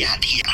อย่าเถียง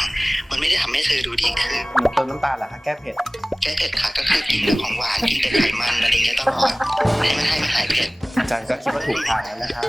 มันไม่ได้ทำให้เธอดูดีขึ้น หนูเติมน้ำตาลเหรอคะแก้เผ็ด แก้เผ็ดค่ะก็คือกินแต่ของหวานกินแต่ไขมันอะไรเงี้ยตลอดให้มันให้มันหายเผ็ด อาจารย์ก็คิดว่าถูกทางแล้วนะคะ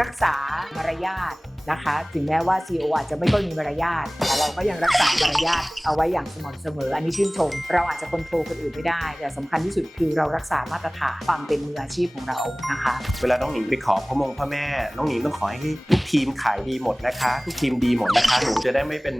รักษามารยาท นะคะ ถึงแม้ว่า CEO อาจจะไม่ค่อยมีมารยาทแต่เราก็ยังรักษามารยาทเอาไว้อย่างสม่ำเสมอ อันนี้ชื่นชม เราอาจจะควบคุมคนอื่นไม่ได้ แต่สำคัญที่สุดคือเรารักษามาตรฐานความเป็นมืออาชีพของเรานะคะ เวลาน้องหนิงไปขอพ่อมงพ่อแม่ น้องหนิงต้องขอให้ทุกทีมขายดีหมดนะคะ ทุกทีมดีหมดนะคะหนูจะได้ไม่เป็น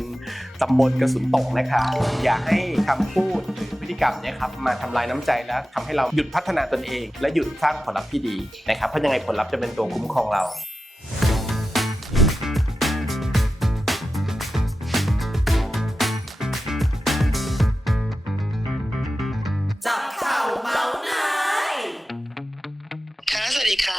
ตำบลกระสุนตกนะคะ อย่าให้คำพูดหรือพฤติกรรมเนี่ยครับมาทำลายน้ำใจและทำให้เราหยุดพัฒนาตนเอง และหยุดสร้างผลลัพธ์ที่ดีนะครับเพราะยังไงผลลัพธ์จะเป็นตัวคุ้มครองเรา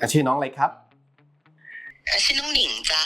อะชื่อน้องอะไรครับอะชื่อน้องหนิงจ้า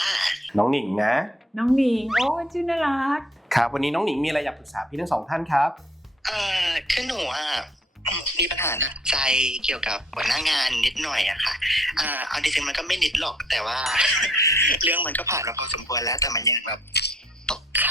น้องหนิงนะ น้องหนิง โอ้ชื่อน่ารัก ครับ วันนี้น้องหนิงมีอะไรอยากปรึกษาพี่ทั้งสองท่านครับ เอ่อคือหนูอะมีปัญหาหนักใจเกี่ยวกับหัวหน้างานนิดหน่อยอะค่ะอ่าเอาจริงๆมันก็ไม่นิดหรอกแต่ว่า เรื่องมันก็ผ่านมาพอสมควรแล้วแต่มันยังแบบต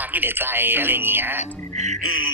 กค้างอยู่ในใจอะไรอย่างเงี้ย อืม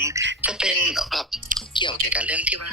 จะเป็นแบบเกี่ยวเกี่ยวกับเรื่องที่ว่า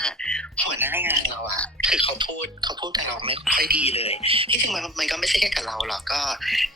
หัวหน้างานเราอะคือเขาพูดเขาพูดกับเราไม่ค่อยดีเลยที่จริงมันมันก็ไม่ใช่แค่กับเราหรอกก็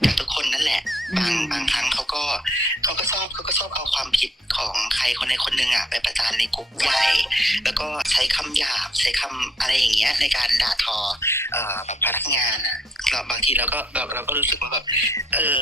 กับทุกคนนั่นแหละ บางบางครั้งเขาก็เขาก็ชอบเขาก็ชอบเอาความผิดของใครคนใดคนหนึ่งอะไปประจานในกลุ่มใหญ่แล้วก็ใช้คำหยาบใช้คำอะไรอย่างเงี้ย ในการด่าทอเอ่อแบบพนักงานอะเราบางทีเราก็แบบเราก็รู้สึกว่าแบบเออ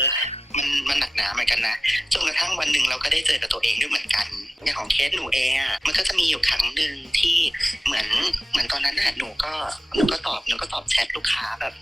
มันมันหนักหนาเหมือนกันนะจนกระทั่งวันหนึ่งเราก็ได้เจอกับตัวเองด้วยเหมือนกันอย่างของเคสหนูเองอะมันก็จะมีอยู่ครั้งหนึ่งที่เหมือนเหมือนตอนนั้นน่ะหนูก็หนูก็ตอบหนูก็ตอบแชทลูกค้าแบบ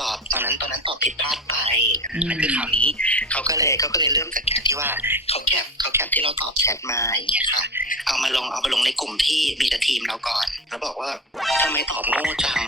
ตอบตอนนั้นตอนนั้นตอบผิดพลาดไปมันคือคราวนี้เขาก็เลยเขาก็เลยเริ่มจากการที่ว่าเขาแคปเขาแคปที่เราตอบแชทมาอย่างเงี้ยค่ะ เอามาลงเอามาลงในกลุ่มที่มีแต่ทีมเราก่อน แล้วบอกว่าทำไมตอบโง่จัง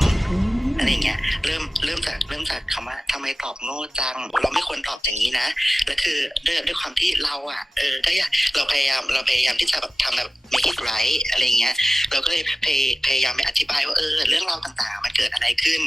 อืมอะไรเงี้ยเริ่มเริ่มจากเริ่มจากคำว่าทำไมตอบโง่จัง เราไม่ควรตอบอย่างนี้นะแล้วคือด้วยด้วยความที่เราอะเออก็อยากเราพยายามเราพยายามที่จะแบบทำแบบ make it right อะไรเงี้ยเราก็เลยพยพยายามไปอธิบายว่าเออเรื่องราวต่างๆ มันเกิดอะไรขึ้น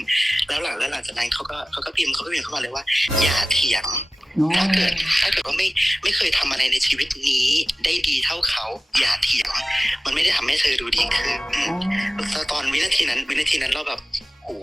แล้วหลังแล้วหลังจากนั้นเขาก็เขาก็พิมพ์เขาก็พิมพ์เข้ามาเลยว่า อย่าเถียงถ้าเกิดถ้าเกิดว่าไม่ไม่เคยทำอะไรในชีวิตนี้ได้ดีเท่าเขาอย่าเถียง มันไม่ได้ทำให้เธอดูดีขึ้นอืมแล้วตอนวินาทีนั้นวินาทีนั้นเราแบบ หู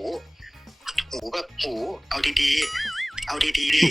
หูแบบหูเอาดีๆ เอาดีๆดิ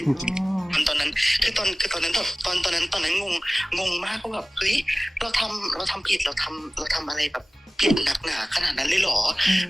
มันตอนนั้นคือตอนคือตอนนั้นแบบตอนตอนนั้นตอนนั้นงงงงมากว่าแบบเฮ้ยเราทำเราทำผิดเราทำเราทำอะไรแบบ ผิดหนักหนาขนาดนั้นเลยเหรอ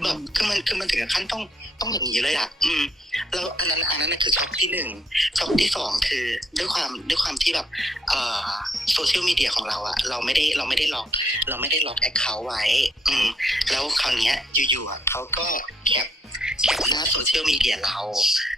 แบบคือมันคือมันถึงกับขั้นต้องต้องอย่างนี้เลยอะอืมแล้วอันนั้นอันนั้นนะคือช็อคที่หนึ่งช็อคที่สองคือด้วยความด้วยความที่แบบเอ่อโซเชียลมีเดียของเราอะเราไม่ได้เราไม่ได้ล็อก เราไม่ได้ล็อกแอคเคาท์ไว้ อืมแล้วคราวเนี้ยอยู่ๆอะเขาก็แคปแคปหน้าโซเชียลมีเดียเรา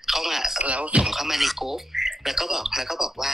เข้ามาแล้วส่งเข้ามาในกรุ๊ปแล้วก็บอกแล้วก็บอกว่า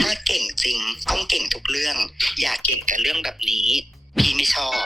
ถ้าเก่งจริงต้องเก่งทุกเรื่อง อย่าเก่งกับเรื่องแบบนี้ พี่ไม่ชอบ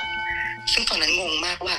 ซึ่งตอนนั้นงงมากว่า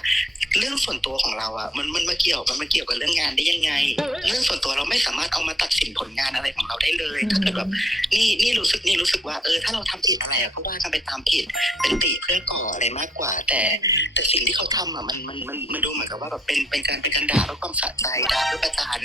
เรื่องส่วนตัวของเราอะมันมันมาเกี่ยวมันมาเกี่ยวกับเรื่องงานได้ยังไง เรื่องส่วนตัวเราไม่สามารถเอามาตัดสินผลงานอะไรของเราได้เลยถ้าเกิดแบบนี่นี่รู้สึกนี่รู้สึกว่าเออถ้าเราทำผิดอะไรอะก็ว่ากันไปตามผิดเป็นติเพื่อก่ออะไรมากกว่า แต่แต่สิ่งที่เขาทำอะมันมันมันมันดูเหมือนกับว่าแบบเป็นเป็นการเป็นการด่าเพื่อความสะใจด่าเพื่อประจาน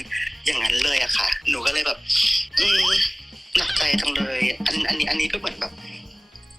อย่างนั้นเลยอะค่ะ หนูก็เลยแบบ อืมหนักใจจังเลย อันอันนี้อันนี้ก็เหมือนแบบ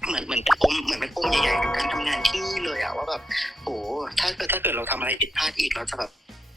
เหมือนเหมือนเป็นปมเหมือนเป็นปมใหญ่ๆกับการทำงานที่นี่เลยอะว่าแบบโอ้ถ้าเกิดถ้าเกิดเราทำอะไรผิดพลาดอีกเราจะแบบ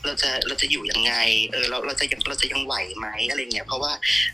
เราจะเราจะอยู่ยังไง เออเราเราจะยังเราจะยังไหวไหมอะไรเงี้ย เพราะว่า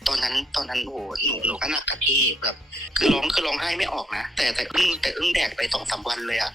ตอนนั้นตอนนั้นโอ้หนูหนูก็หนักกับพี่แบบ คือร้องคือร้องไห้ไม่ออกนะแต่แต่อึ้งแต่อึ้งแดกไปสองสามวันเลยอะ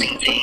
จริง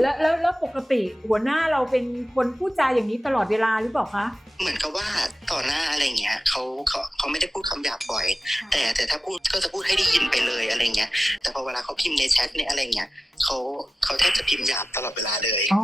แล้วแล้วแล้วปกติหัวหน้าเราเป็นคนพูดจาอย่างนี้ตลอดเวลาหรือเปล่าคะๆเหมือนกับว่าต่อหน้าอะไรเงี้ยเขาเขาเขาไม่ได้พูดคำหยาบบ่อย แต่แต่ถ้าพูดก็จะพูดให้ได้ยินไปเลยอะไรเงี้ย แต่พอเวลาเขาพิมพ์ในแชทเนี่ยอะไรเงี้ยเขาเขาแทบจะพิมพ์หยาบตลอดเวลาเลยอ๋อ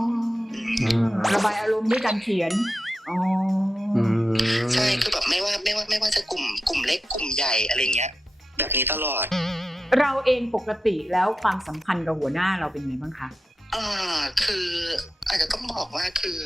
มระบายอารมณ์ด้วยการเขียน อ๋อออืมใช่คือแบบไม่ว่าไม่ว่าไม่ว่าจะกลุ่มกลุ่มเล็กกลุ่มใหญ่อะไรเงี้ย แบบนี้ตลอด เราเองปกติแล้วความสัมพันธ์กับหัวหน้าเราเป็นไงบ้างคะ อ่าคืออาจจะต้องบอกว่าคือ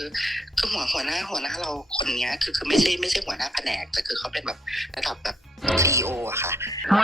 คือหัวหัวหน้าหัวหน้าเราคนเนี้ย คือคือไม่ใช่ไม่ใช่หัวหน้าแผนกแต่คือเขาเป็นแบบระดับแบบซีออะค่ะอ๋อ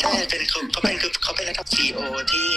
ใช่เป็นเขาเขาเป็นคือเขาเป็นระดับซีอที่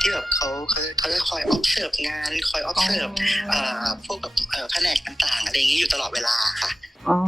ที่แบบเขาเขาเขาจะคอย observe งานคอย observe เอ่อพวกแบบเอ่อแผนกต่างๆ อะไรอย่างนี้อยู่ตลอดเวลาค่ะอ๋อ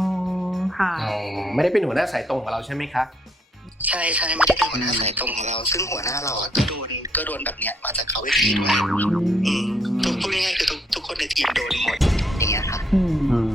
ค่ะอ๋อไม่ได้เป็นหัวหน้าสายตรงของเราใช่ไหมคะใช่ใช่ไม่ได้เป็นหัวหน้าสายตรงของเรา ซึ่งหัวหน้าเราอะก็โดน ก็โดนแบบเนี้ยมาจากเขาอีกทีด้วยอืมทุกพูดง่ายๆคือทุกทุกคนในทีมโดนหมดอย่างเงี้ยค่ะอืมอืม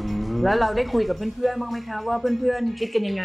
แล้วเราได้คุยกับเพื่อนๆบ้างไหมคะว่าเพื่อนๆคิดกันยังไง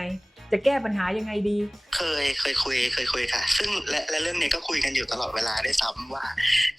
จะแก้ปัญหายังไงดี เคยเคยคุยเคยคุยค่ะ ซึ่งและและเรื่องนี้ก็คุยกันอยู่ตลอดเวลาด้วยซ้ำว่า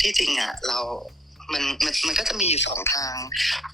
ที่จริงอะเรา มันมันมันก็จะมีสองทาง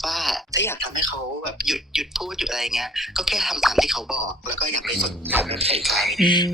ว่าถ้าอยากทำให้เขาแบบหยุดหยุดพูดหยุดอะไรเงี้ย ก็แค่ทำตามที่เขาบอก แล้วก็อย่าไปสนอย่าไปใส่ใจ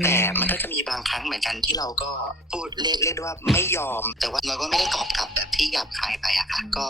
แต่มันก็จะมีบางครั้งเหมือนกันที่เราก็พูดเรียกเรียกได้ว่าไม่ยอม แต่ว่าเราก็ไม่ได้ตอบกลับแบบที่หยาบคายไปอะค่ะก็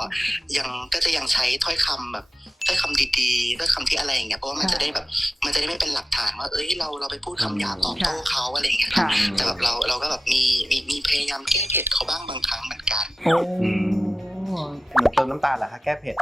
ยังก็จะยังใช้ถ้อยคำแบบถ้อยคำดีๆถ้อยคำที่อะไรอย่างเงี้ยเพราะว่ามันจะได้แบบ มันจะได้ไม่เป็นหลักฐานว่า เอ้ยเราเราไปพูดคำหยาบตอบโต้เขาอะไรอย่างเงี้ยค่ะแต่แบบเราเราก็แบบมีมีมีพยายามแก้เผ็ดเขาบ้างบางครั้งเหมือนกันโอ้ เหมือนเติมน้ำตาลเหรอคะแก้เผ็ด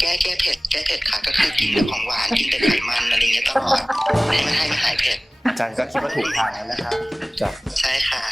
แก้แก้เผ็ดแก้เผ็ดค่ะก็คือกินแต่ของหวานกินแต่ไขมันอะไรเงี้ยตลอดให้มันให้มันหายเผ็ดอาจารย์ก็คิดว่าถูกทางแล้วนะคะจ้ะใช่ค่ะ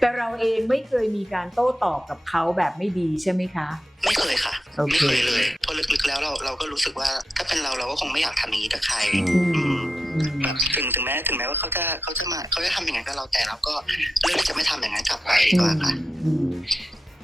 แต่เราเองไม่เคยมีการโต้ตอบกับเขาแบบไม่ดีใช่ไหมคะ ไม่เคยค่ะ โอเค ไม่เคยเลยเพราะลึกๆแล้วเราเราก็รู้สึกว่าถ้าเป็นเราเราก็คงไม่อยากทำอย่างนี้กับใคร อืมอืมแบบถึงถึงแม้ถึงแม้ว่าเขาจะเขาจะมาเขาจะทำอย่างนั้นกับเราแต่เราก็เลือกที่จะไม่ทำอย่างนั้นกลับไปดีกว่าค่ะอืม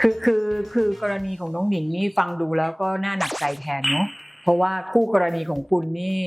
คือคือคือกรณีของน้องหนิงนี่ฟังดูแล้วก็น่าหนักใจแทนเนาะเพราะว่าคู่กรณีของคุณนี่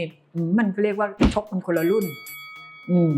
มันเรียกว่าชกมันคนละรุ่น อืม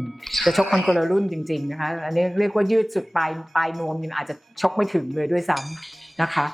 จะชกมันคนละรุ่นจริง ๆ นะคะ อันนี้เรียกว่ายืดสุดปลายปลายนวมยังอาจจะชกไม่ถึงเลยด้วยซ้ำนะคะ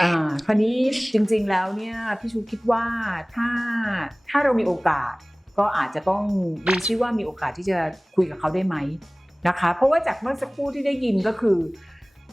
อ่าคราวนี้จริง ๆแล้วเนี่ยพี่ชูคิดว่าถ้าถ้าเรามีโอกาส ก็อาจจะต้องดูซิว่ามีโอกาสที่จะคุยกับเขาได้ไหมนะคะ เพราะว่าจากเมื่อสักครู่ที่ได้ยินก็คือ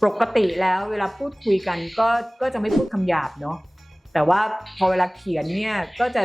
ปกติแล้วเวลาพูดคุยกันก็ก็จะไม่พูดคำหยาบเนาะแต่ว่าพอเวลาเขียนเนี่ยก็จะ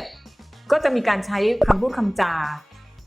ก็จะมีการใช้คำพูดคำจา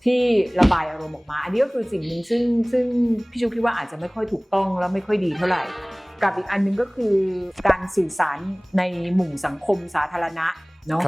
ที่ระบายอารมณ์ออกมา อันนี้ก็คือสิ่งหนึ่งซึ่งซึ่งพี่ชูคิดว่าอาจจะไม่ค่อยถูกต้องแล้วไม่ค่อยดีเท่าไหร่ กับอีกอันหนึงก็คือการสื่อสารในหมู่สังคมสาธารณะเนาะ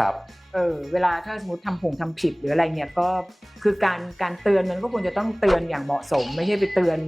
เออเวลาถ้าสมมติทำผงทำผิดหรืออะไรเนี่ยก็คือการการเตือนมันก็ควรจะต้องเตือนอย่างเหมาะสม ไม่ใช่ไปเตือน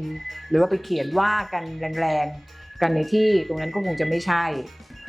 หรือว่าไปเขียนว่ากันแรงๆกันในที่ตรงนั้นก็คงจะไม่ใช่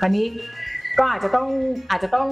คราวนี้ก็อาจจะต้องอาจจะต้อง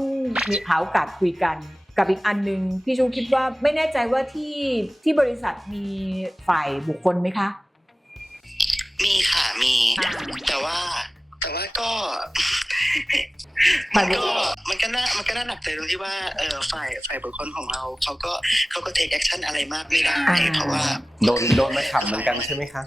มีหาโอกาสคุยกันกับอีกอันหนึ่งพี่ชูคิดว่าไม่แน่ใจว่าที่ที่บริษัทมีฝ่ายบุคคลไหมคะ มีค่ะมี แต่ว่าแต่ว่าก็ มัยนบุคก็คลมันก็น่ามันก็น่าหนักใจตรงที่ว่าเออฝ่ายฝ่ายบุคคลของเราเขาก็เขาก็เทคแอคชั่นอะไรมากไม่ได้อ่าเพราะว่าโดนโดนมาขับเหมือนกันใช่ไหมคะ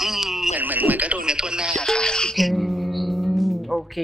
อืมเหมือนเหมือนเหมือนก็โดนกันทั่วหน้าค่ะอืมโอเค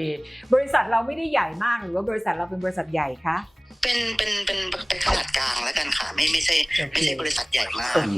บริษัทเราไม่ได้ใหญ่มากหรือว่าบริษัทเราเป็นบริษัทใหญ่คะเป็นเป็นเป็นเป็นขนาดกลางแล้วกันค่ะ ไม่ไม่ใช่โอเคไม่ใช่บริษัทใหญ่มากโอเค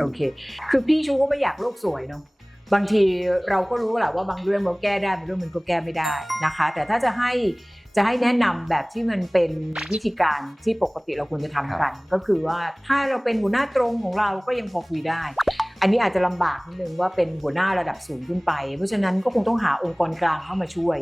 โอเค คือพี่ชูก็ไม่อยากโลกสวยเนาะ บางทีเราก็รู้แหละว่าบางเรื่องเราแก้ได้บางเรื่องมันก็แก้ไม่ได้นะคะ แต่ถ้าจะให้จะให้แนะนำแบบที่มันเป็นวิธีการที่ปกติเราควรจะทำกัน ก็คือว่าถ้าเราเป็นหัวหน้าตรงของเราก็ยังพอคุยได้ อันนี้อาจจะลำบากนิดนึงว่าเป็นหัวหน้าระดับสูงขึ้นไป เพราะฉะนั้นก็คงต้องหาองค์กรกลางเข้ามาช่วย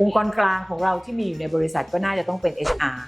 องค์กรกลางของเราที่มีอยู่ในบริษัทก็น่าจะต้องเป็น HR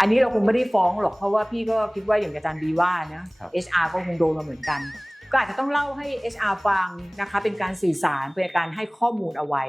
อันนี้เราคงไม่ได้ฟ้องหรอกเพราะว่าพี่ก็คิดว่าอย่างอาจารย์บีว่านะครับ HR ก็คงโดนมาเหมือนกัน ก็อาจจะต้องเล่าให้ HR ฟังนะคะเป็นการสื่อสารเป็นการให้ข้อมูลเอาไว้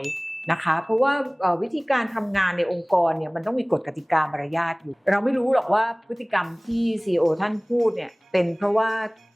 นะคะเพราะว่าวิธีการทำงานในองค์กรเนี่ยมันต้องมีกฎกติกามารยาทอยู่ เราไม่รู้หรอกว่าพฤติกรรมที่ CEO ท่านพูดเนี่ยเป็นเพราะว่า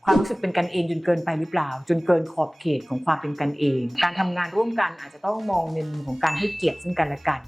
ความรู้สึกเป็นกันเองจนเกินไปหรือเปล่า จนเกินขอบเขตของความเป็นกันเอง การทำงานร่วมกันอาจจะต้องมองในมุมของการให้เกียรติซึ่งกันและกัน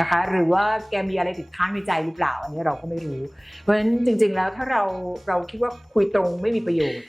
นะคะหรือว่าแกมีอะไรติดค้างในใจหรือเปล่า อันนี้เราก็ไม่รู้ เพราะฉะนั้นจริง ๆ แล้วถ้าเราเราคิดว่าคุยตรงไม่มีประโยชน์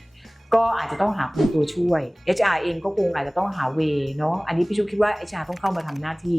ก็อาจจะต้องหาคนตัวช่วย HR เองก็คงอาจจะต้องหาเวเนาะอันนี้พี่ชูคิดว่า HR ต้องเข้ามาทำหน้าที่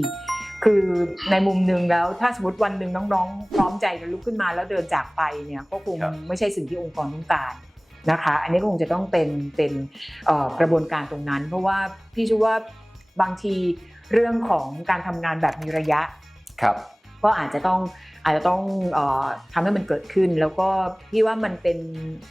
คือในมุมหนึ่งแล้วถ้าสมมติวันหนึ่งน้องๆ พร้อมใจกันลุกขึ้นมาแล้วเดินจากไปเนี่ยก็คงครับไม่ใช่สิ่งที่องค์กรต้องการนะคะ อันนี้ก็คงจะต้องเป็นเป็นเอ่อกระบวนการตรงนั้น เพราะว่าพี่ชูว่าบางทีเรื่องของการทำงานแบบมีระยะครับก็อาจจะต้อง อาจจะต้องเออทำให้มันเกิดขึ้น แล้วก็พี่ว่ามันเป็น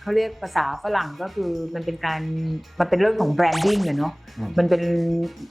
เขาเรียกภาษาฝรั่งก็คือมันเป็นการมันเป็นเรื่องของแบรนดิ้งอะเนาะอืมมันเป็น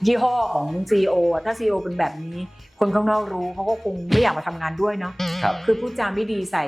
ยี่ห้อของ CEO อะถ้า CEO เป็นแบบนี้คนข้างนอกรู้เขาก็คงไม่อยากมาทำงานด้วยเนาะครับคือพูดจาไม่ดีใส่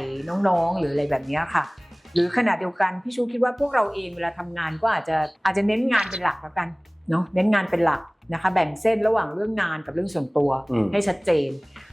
น้องๆ หรืออะไรแบบเนี้ยค่ะ หรือขณะเดียวกันพี่ชูคิดว่าพวกเราเองเวลาทำงานก็อาจจะอาจจะเน้นงานเป็นหลักแล้วกันเนาะเน้นงานเป็นหลัก นะคะแบ่งเส้นระหว่างเรื่องงานกับเรื่องส่วนตัวอืมให้ชัดเจน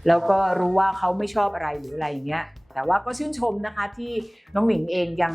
แล้วก็รู้ว่าเขาไม่ชอบอะไรหรืออะไรอย่างเงี้ยแต่ว่าก็ชื่นชมนะคะที่น้องหนิงเองยัง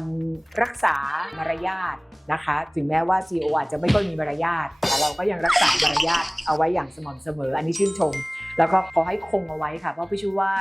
รักษามารยาทนะคะ ถึงแม้ว่า CEO อาจจะไม่ค่อยมีมารยาทแต่เราก็ยังรักษามารยาทเอาไว้อย่างสม่ำเสมอ อันนี้ชื่นชม แล้วก็ขอให้คงเอาไว้ค่ะเพราะพี่ชื่อว่า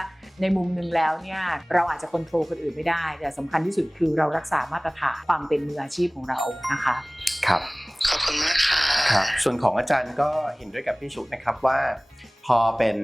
ในมุมหนึ่งแล้วเนี่ยเราอาจจะควบคุมคนอื่นไม่ได้ แต่สำคัญที่สุดคือเรารักษามาตรฐานความเป็นมืออาชีพของเรานะคะ ครับ ขอบคุณมากค่ะครับส่วนของอาจารย์ก็เห็นด้วยกับพี่ชุนะครับว่า พอเป็น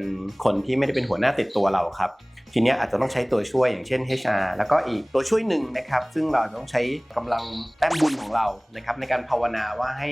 คนที่ไม่ได้เป็นหัวหน้าติดตัวเราครับ ทีนี้อาจจะต้องใช้ตัวช่วยอย่างเช่น HR แล้วก็อีกตัวช่วยหนึ่งนะครับ ซึ่งเราต้องใช้กำลังแต้มบุญของเรานะครับในการภาวนาว่าให้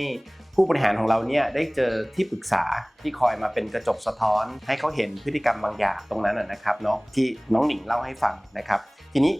ผู้บริหารของเราเนี่ยได้เจอที่ปรึกษาที่คอยมาเป็นกระจกสะท้อน ให้เขาเห็นพฤติกรรมบางอย่างตรงนั้นนะครับเนาะที่น้องหนิงเล่าให้ฟังนะครับ ทีนี้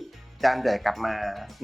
จารย์เดี๋ยวกลับมา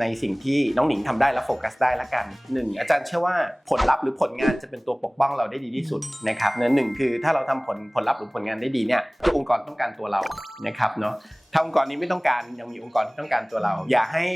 ในสิ่งที่น้องหนิงทำได้และโฟกัสได้ละกันหนึ่งอาจารย์เชื่อว่าผลลัพธ์หรือผลงานจะเป็นตัวปกป้องเราได้ดีที่สุดนะครับเนื้อหนึ่งคือถ้าเราทำผลผลลัพธ์หรือผลงานได้ดีเนี่ยทุกองค์กรต้องการตัวเรานะครับเนาะถ้าองค์กรนี้ไม่ต้องการยังมีองค์กรที่ต้องการตัวเรา อย่าให้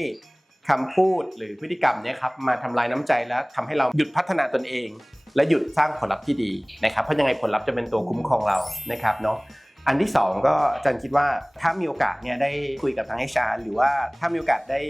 คำพูดหรือพฤติกรรมเนี่ยครับมาทำลายน้ำใจแล้วทำให้เราหยุดพัฒนาตนเอง และหยุดสร้างผลลัพธ์ที่ดีนะครับเพราะยังไงผลลัพธ์จะเป็นตัวคุ้มครองเรานะครับเนาะ อันที่สองก็จันคิดว่าถ้ามีโอกาสเนี่ยได้คุยกับทางไอชาหรือว่าถ้ามีโอกาสได้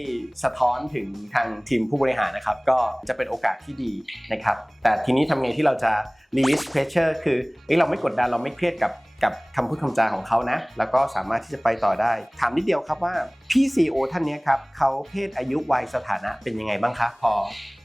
สะท้อนถึงทางทีมผู้บริหารนะครับ ก็จะเป็นโอกาสที่ดีนะครับ แต่ทีนี้ทำไงที่เราจะ release pressure คือเราไม่กดดันเราไม่เครียดกับ กับคำพูดคำจาของเขานะ แล้วก็สามารถที่จะไปต่อได้ ถามนิดเดียวครับว่าพี่ CEO ท่านเนี้ยครับเขาเพศอายุวัยสถานะเป็นยังไงบ้างคะพอ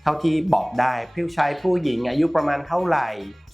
เท่าที่บอกได้ผู้ชายผู้หญิงอายุประมาณเท่าไหร่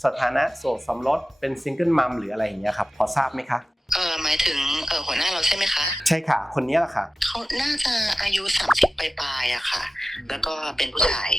สถานะโสดสมรสเป็นซิงเกิลมัมหรืออะไรอย่างเงี้ยครับพอทราบไหมคะเออหมายถึงเออหัวหน้าเราใช่ไหมคะ ใช่ค่ะ คนนี้แหละค่ะ เขาน่าจะอายุ 30ปลายๆอะค่ะ แล้วก็เป็นผู้ชาย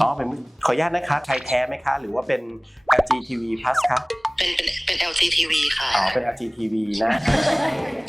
อ๋อเป็นขออนุญาตนะคะชายแท้ไหมคะ หรือว่าเป็น LGTV+ คะเป็นเป็นเป็น LGTV ค่ะอ๋อเป็น LGTV นะ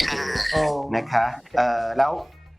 ค่ะโอ้นะคะเอ่อแล้ว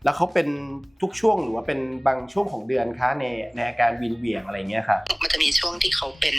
แล้วเขาเป็นทุกช่วงหรือว่าเป็นบางช่วงของเดือนคะในในอาการวินเหวียงอะไรเงี้ยค่ะ มันจะมีช่วงที่เขาเป็น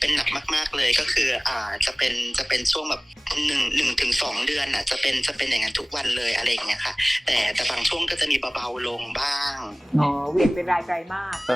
เป็นหนักมาก ๆเลยก็คืออ่าจะเป็นจะเป็นช่วงแบบหนึ่งหนึ่งถึงสองเดือนอะจะเป็นจะเป็นอย่างนั้นทุกวันเลยอะไรอย่างเงี้ยค่ะ แต่แต่บางช่วงก็จะมีเบาๆลงบ้างอ๋อเหวียงเป็นรายไกลมากเอ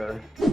อ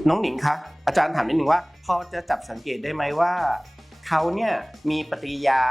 น้องหนิงคะอาจารย์ถามนิดนึงว่า พอจะจับสังเกตได้ไหมว่าเขาเนี่ยมีปฏิกิริยา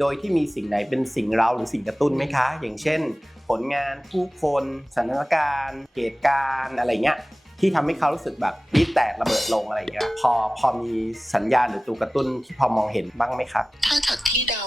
โดยที่มีสิ่งไหนเป็นสิ่งเราหรือสิ่งกระตุ้นไหมคะ อย่างเช่น ผลงานผู้คนสถานการณ์เหตุการณ์อะไรเงี้ยที่ทำให้เขารู้สึกแบบปีแตกระเบิดลงอะไรอย่างเงี้ยพอพอมีสัญญาณหรือตัวกระตุ้นที่พอมองเห็นบ้างไหมครับ ถ้าจากที่เดา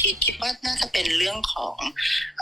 คิดคิดว่าน่าจะเป็นเรื่องของ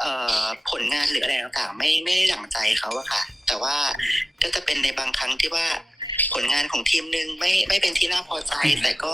ออผลงานหรืออะไรต่างๆ ไม่ไม่ได้หลังใจเขาอะค่ะ แต่ว่าก็จะเป็นในบางครั้งที่ว่า ผลงานของทีมหนึ่งไม่ไม่เป็นที่น่าพอใจ แต่ก็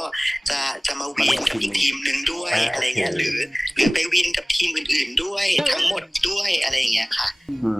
จะจะมาวินกับอีกทีมหนึ่งด้วยอ่าอะไรเงี้ยโอเคหรือ หรือไปวินกับทีมอื่น ๆด้วย ทั้งหมดด้วยอะไรอย่างเงี้ยค่ะอื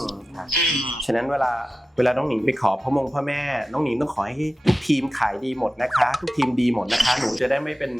มครับอืมฉะนั้นเวลาเวลาน้องหนิงไปขอพ่อมงพ่อแม่ น้องหนิงต้องขอให้ทุกทีมขายดีหมดนะคะ ทุกทีมดีหมดนะคะ หนูจะได้ไม่เป็น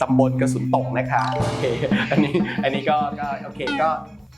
ตำบลกระสุนตกนะคะโอเคอันนี้อันนี้ก็ก็โอเคก็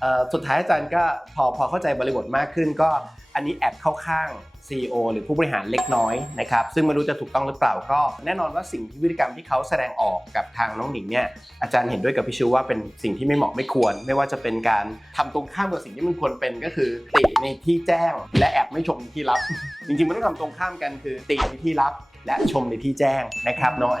เอ่อสุดท้ายอาจารย์ก็พอพอเข้าใจบริบทมากขึ้นก็ อันนี้แอบเข้าข้าง CEO หรือผู้บริหารเล็กน้อยนะครับซึ่งไม่รู้จะถูกต้องหรือเปล่าก็แน่นอนว่าสิ่งที่พฤติกรรมที่เขาแสดงออกกับทางน้องหนิงเนี่ยอาจารย์เห็นด้วยกับพี่ชูว่าเป็นสิ่งที่ไม่เหมาะไม่ควร ไม่ว่าจะเป็นการทำตรงข้ามกับสิ่งที่มันควรเป็นก็คือ ติในที่แจ้ง และแอบไม่ชมในที่ลับ จริงๆมันต้องทำตรงข้ามกันคือติในที่ลับและชมในที่แจ้งนะครับเนาะอั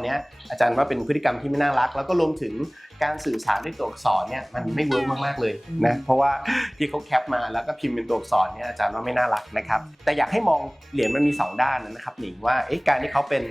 นนี้อาจารย์ว่าเป็นพฤติกรรมที่ไม่น่ารัก แล้วก็รวมถึง การสื่อสารด้วยตัวอักษรเนี่ยมันไม่เวิร์กมากๆเลยนะเพราะว่าที่เขาแคปมาแล้วก็พิมพ์เป็นตัวอักษรเนี่ยอาจารย์ว่าไม่น่ารักนะครับแต่อยากให้มองเหรียญมันมี 2 ด้านนะครับหนิงว่าเอ๊ะการที่เขาเป็น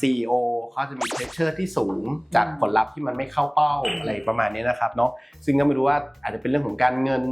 CEO เขาจะมีเพรสเชอร์ที่สูงจากผลลัพธ์ที่มันไม่เข้าเป้าอะไรประมาณนี้นะครับเนาะซึ่งก็ไม่รู้ว่าอาจจะเป็นเรื่องของการเงิน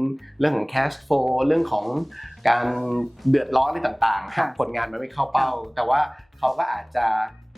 เรื่องของ cash flow เรื่องของการเดือดร้อนอะไรต่างๆค่ะหากผลงานมันไม่เข้าเป้า แต่ว่าเขาก็อาจจะ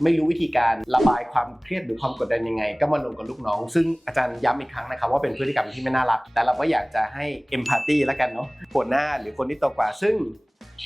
ไม่รู้วิธีการระบายความเครียดหรือความกดดันยังไง ก็มาลงกับลูกน้อง ซึ่งอาจารย์ย้ำอีกครั้งนะครับว่าเป็นพฤติกรรมที่ไม่น่ารัก แต่เราก็อยากจะให้ empathy แล้วกันเนาะหัวหน้าหรือคนที่โตกว่า ซึ่ง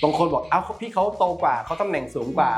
บางคนบอกเอ้าพี่เขาโตกว่าเขาตำแหน่งสูงกว่า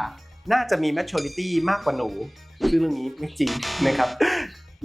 น่าจะมี maturity มากกว่าหนูซึ่งเรื่องนี้ไม่จริงนะครับ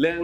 เรื่อง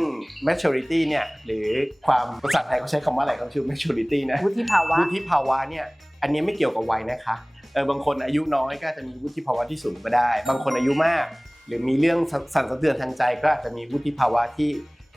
maturity เนี่ยหรือความภาษาไทยเขาใช้คำว่าอะไรเขาชื่อ maturity นะวุฒิภาวะวุฒิภาวะเนี่ยอันนี้ไม่เกี่ยวกับวัยนะคะ เออบางคนอายุน้อยก็อาจจะมีวุฒิภาวะที่สูงก็ได้ บางคนอายุมาก หรือมีเรื่องสั่นสะเทือนทางใจก็อาจจะมีวุฒิภาวะที่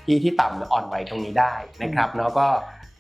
ที่ที่ต่ำหรืออ่อนไหวตรงนี้ได้นะครับแล้วก็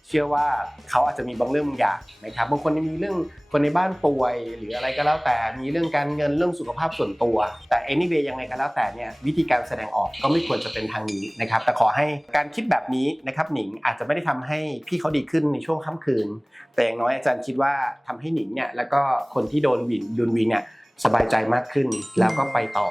เชื่อว่าเขาอาจจะมีบางเรื่องบางอย่างนะครับบางคนมีเรื่องคนในบ้านป่วย หรืออะไรก็แล้วแต่มีเรื่องการเงินเรื่องสุขภาพส่วนตัว แต่ anyway ยังไงก็แล้วแต่เนี่ยวิธีการแสดงออกก็ไม่ควรจะเป็นทางนี้นะครับแต่ขอให้การคิดแบบนี้นะครับหนิงอาจจะไม่ได้ทำให้พี่เขาดีขึ้นในช่วงค่ำคืน แต่อย่างน้อยอาจารย์คิดว่าทำให้หนิงเนี่ยแล้วก็คนที่โดนวินโดนวินเนี่ยสบายใจมากขึ้นแล้วก็ไปต่อ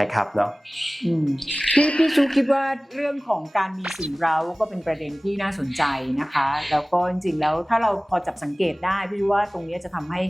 นะครับเนาะอืมพี่พี่ชูคิดว่าเรื่องของการมีสิ่งเร้าก็เป็นประเด็นที่น่าสนใจนะคะ แล้วก็จริงๆแล้วถ้าเราพอจับสังเกตได้พี่ชูว่าตรงนี้จะทำให้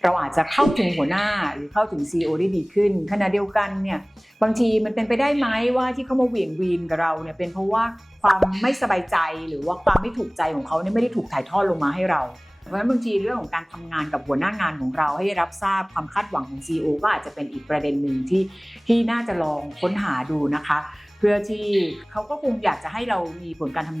เราอาจจะเข้าถึงหัวหน้าหรือเข้าถึง CEO ได้ดีขึ้นขณะเดียวกันเนี่ยบางทีมันเป็นไปได้ไหมว่าที่เขามาเหวี่ยงวีนกับเราเนี่ยเป็นเพราะว่าความไม่สบายใจหรือว่าความไม่ถูกใจของเขาเนี่ยไม่ได้ถูกถ่ายทอดลงมาให้เรา เพราะฉะนั้นบางทีเรื่องของการทำงานกับหัวหน้างานของเราให้รับทราบความคาดหวังของ CEO ก็อาจจะเป็นอีกประเด็นหนึ่งที่ที่น่าจะลองค้นหาดูนะคะ เพื่อที่เขาก็คงอยากจะให้เรามีผลการทำ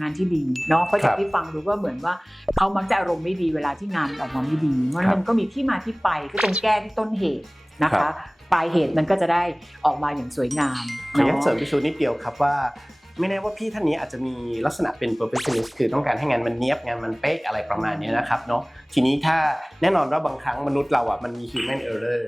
งานที่ดีเนาะเพราะจากที่ฟังดูก็เหมือนว่าเขามักจะอารมณ์ไม่ดีเวลาที่งานออกมาไม่ดีเพราะมันก็มีที่มาที่ไปก็ตรงแก้ที่ต้นเหตุนะคะปลายเหตุมันก็จะได้ออกมาอย่างสวยงามขออนุญาตเนาะเสริมพี่ชูนิดเดียวครับว่า ไม่แน่ว่าพี่ท่านนี้อาจจะมีลักษณะเป็น perfectionist คือต้องการให้งานมันเนียบงานมันเป๊ะอะไรประมาณนี้นะครับเนาะทีนี้ถ้าแน่นอนว่าบางครั้งมนุษย์เราอะมันมี human error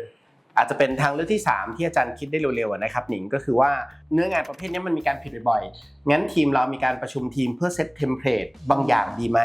อาจจะเป็นทางเลือกที่ 3 ที่อาจารย์คิดได้เร็วๆนะครับหนิงก็คือว่าเนื้องานประเภทนี้มันมีการผิดบ่อยๆงั้นทีมเรามีการประชุมทีมเพื่อเซตเทมเพลตบางอย่างดีไหม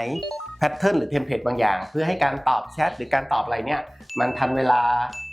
แพทเทิร์นหรือเทมเพลตบางอย่าง เพื่อให้การตอบแชทหรือการตอบอะไรเนี่ย มันทันเวลา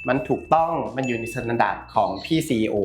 มันถูกต้อง มันอยู่ในสแตนดาร์ดของพี่ CEO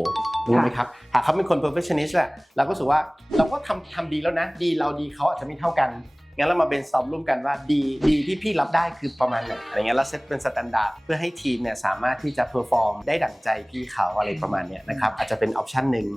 รู้ไหมครับ หากเขาเป็นคน perfectionist แหละ เราก็รู้สึกว่าเราก็ทำทำดีแล้วนะ ดีเราดีเขาอาจจะไม่เท่ากัน งั้นเรามาเป็นซอมร่วมกันว่าดีดีที่พี่รับได้คือประมาณไหน อะไรเงี้ยเราเซตเป็นสแตนดาร์ดเพื่อให้ทีมเนี่ยสามารถที่จะเพอร์ฟอร์มได้ดั่งใจพี่เขาอะไรประมาณเนี้ยนะครับ อาจจะเป็นออปชันหนึ่ง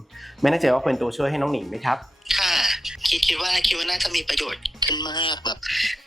ไม่แน่ใจว่าเป็นตัวช่วยให้น้องหนิงไหมครับ ค่ะคิดคิดว่าคิดว่าน่าจะมีประโยชน์ขึ้นมากแบบ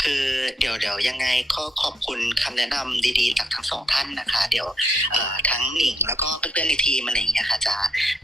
คือเดี๋ยวเดี๋ยวยังไงก็ขอบคุณคำแนะนำดีๆจากทั้งสองท่านนะคะ เดี๋ยวเอ่อทั้งหนิงแล้วก็เพื่อนๆในทีมอะไรอย่างเงี้ยค่ะจะ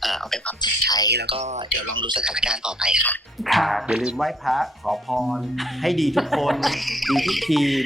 เอ่อเอาไปปรับใช้แล้วก็เดี๋ยวลองดูสถานการณ์ต่อไปค่ะครับอย่าลืมไหว้พระขอพรให้ดีทุกคน ดีทุกทีม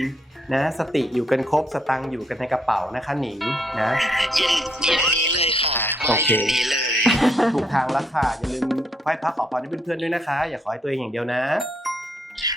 นะสติอยู่กันครบสตังค์อยู่กันในกระเป๋านะคะหนิงนะเย็นเย็นนี้เลยค่ะโอเคย็นนี้เลยถูกทางแล้วค่ะอย่าลืมไหว้พระขอพรให้เพื่อนๆด้วยนะคะ อย่าขอให้ตัวเองอย่างเดียวนะ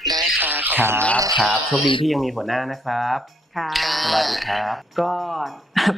ได้ค่ะขอบคคุณรัมากบนะะครับโชคดีที่ยังมีหัวหน้านะครับค่ะสวัสดีครับ ก็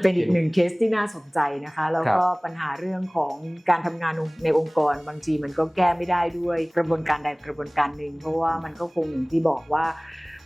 เป็นอีกหนึ่งเคสที่น่าสนใจนะคะ แล้วก็ปัญหาเรื่องของการทำงานในองค์กรบางทีมันก็แก้ไม่ได้ด้วยกระบวนการใดกระบวนการหนึ่งเพราะว่ามันก็คงอย่างที่บอกว่า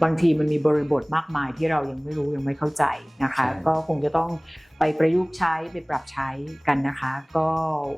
บางทีมันมีบริบทมากมายที่เรายังไม่รู้ยังไม่เข้าใจนะคะใช่ก็คงจะต้องไปประยุกต์ใช้ไปปรับใช้กันนะคะ ก็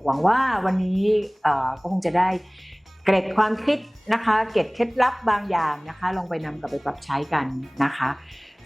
หวังว่าวันนี้เอ่อก็คงจะได้เกร็ดความคิดนะคะเกร็ดเคล็ดลับบางอย่างนะคะ ลองไปนำกลับไปปรับใช้กันนะคะ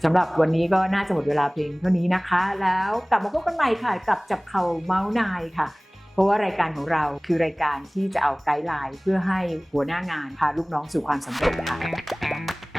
สำหรับวันนี้ก็น่าจะหมดเวลาเพียงเท่านี้นะคะ แล้วกลับมาพบกันใหม่ค่ะกับจับเข่าเมาส์นายค่ะ เพราะว่ารายการของเราคือรายการที่จะเอาไกด์ไลน์เพื่อให้หัวหน้างานพาลูกน้องสู่ความสำเร็จค่ะ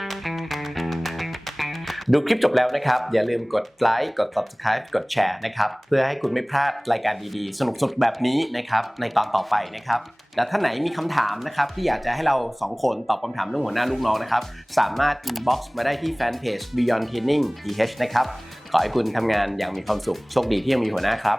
ดูคลิปจบแล้วนะครับ อย่าลืมกดไลค์กด subscribe กดแชร์นะครับ เพื่อให้คุณไม่พลาดรายการดีๆ สนุกๆแบบนี้นะครับในตอนต่อไปนะครับ แล้วถ้าไหนมีคำถามนะครับที่อยากจะให้เรา 2 คนตอบคำถามเรื่องหัวหน้าลูกน้องนะครับ สามารถ inbox มาได้ที่แฟนเพจ Beyond Training PH นะครับ ขอให้คุณทำงานอย่างมีความสุขโชคดีที่ยังมีหัวหน้าครับ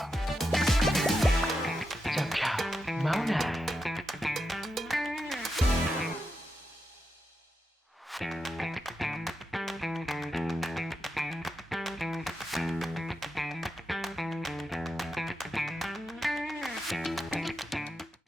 จับข่าวเมาส์หนา